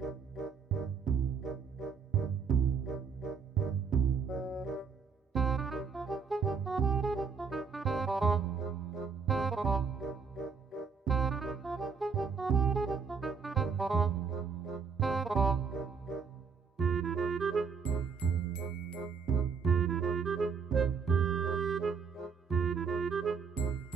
Thank you.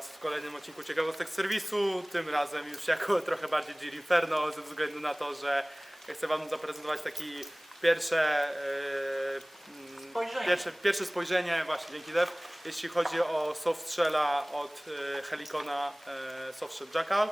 Was w kolejnym odcinku ciekawostek serwisu, tym razem już jako trochę bardziej Giri Inferno, ze względu na to, że chcę Wam zaprezentować taki pierwsze, mm, Spojrzenie. pierwsze, pierwsze spojrzenie, właśnie dzięki Dev, jeśli chodzi o softstrzela od e, Helicona e, Softshell Jackal,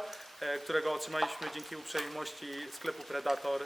którego otrzymaliśmy dzięki uprzejmości sklepu Predator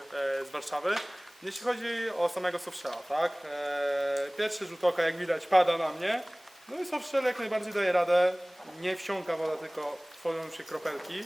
z Warszawy. Jeśli chodzi o samego softstrzela, tak? Pierwszy rzut oka, jak widać, pada na mnie. No i softshell jak najbardziej daje radę. Nie wsiąka woda, tylko tworzą się kropelki.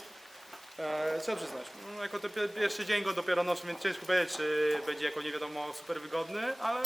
E, trzeba przyznać, no, jako pier- pierwszy dzień go dopiero noszę, więc ciężko powiedzieć, czy będzie jako nie wiadomo super wygodny, ale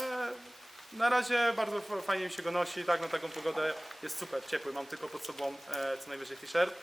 na razie bardzo fajnie mi się go nosi, tak na taką pogodę jest super ciepły, mam tylko pod sobą e, co najwyżej t-shirt.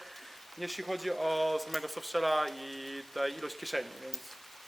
Jeśli chodzi o samego softshella i tutaj ilość kieszeni, więc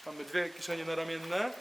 mamy dwie kieszenie naramienne,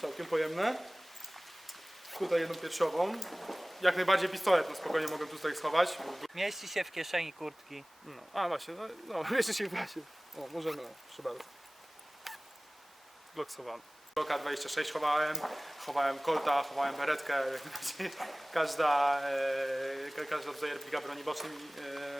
całkiem pojemne. Tutaj jedną piersiową, jak najbardziej pistolet, no spokojnie mogę tutaj schować. Mieści się w kieszeni kurtki. No, a właśnie, no, no jeszcze się właśnie. O, możemy, no, proszę bardzo. Glocksowany. Glocka 26 chowałem, chowałem Colta, chowałem beretkę, jak najbardziej każda, e, ka- każda tutaj replika broni bocznej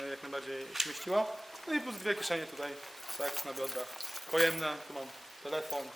e, jak najbardziej śmieściła. No i plus dwie kieszenie tutaj, tak, na biodrach. Pojemne, tu mam telefon,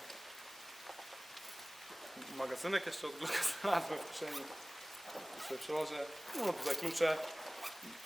magazynek jeszcze od Glocka znalazłem w kieszeni. Tu sobie przełożę, no tutaj klucze.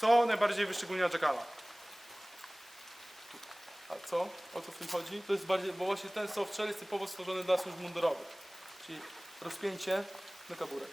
Co najbardziej wyszczególnia Jackala? A co? O co w tym chodzi? To jest bardziej, bo właśnie ten softshell jest typowo stworzony dla służb mundurowych. Czyli rozpięcie na kaburek.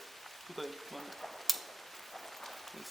Tutaj mamy. Więc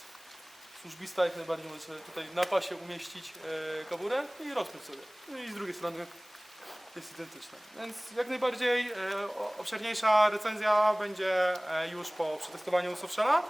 służbista jak najbardziej może tutaj na pasie umieścić e, kaburę i rozpiąć sobie. No i z drugiej strony jest identyczne. Więc jak najbardziej e, obszerniejsza recenzja będzie e, już po przetestowaniu softshella.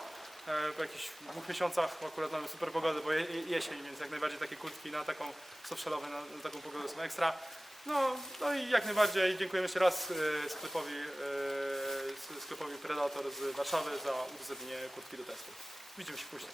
E, po jakichś dwóch miesiącach akurat mamy super pogodę, bo je, je- jesień, więc jak najbardziej takie kurtki na taką softshellowe, na, taką pogodę są ekstra. No, no i jak najbardziej dziękujemy jeszcze raz sklepowi, sklepowi Predator z Warszawy za udostępnienie kurtki do testu. Widzimy się później.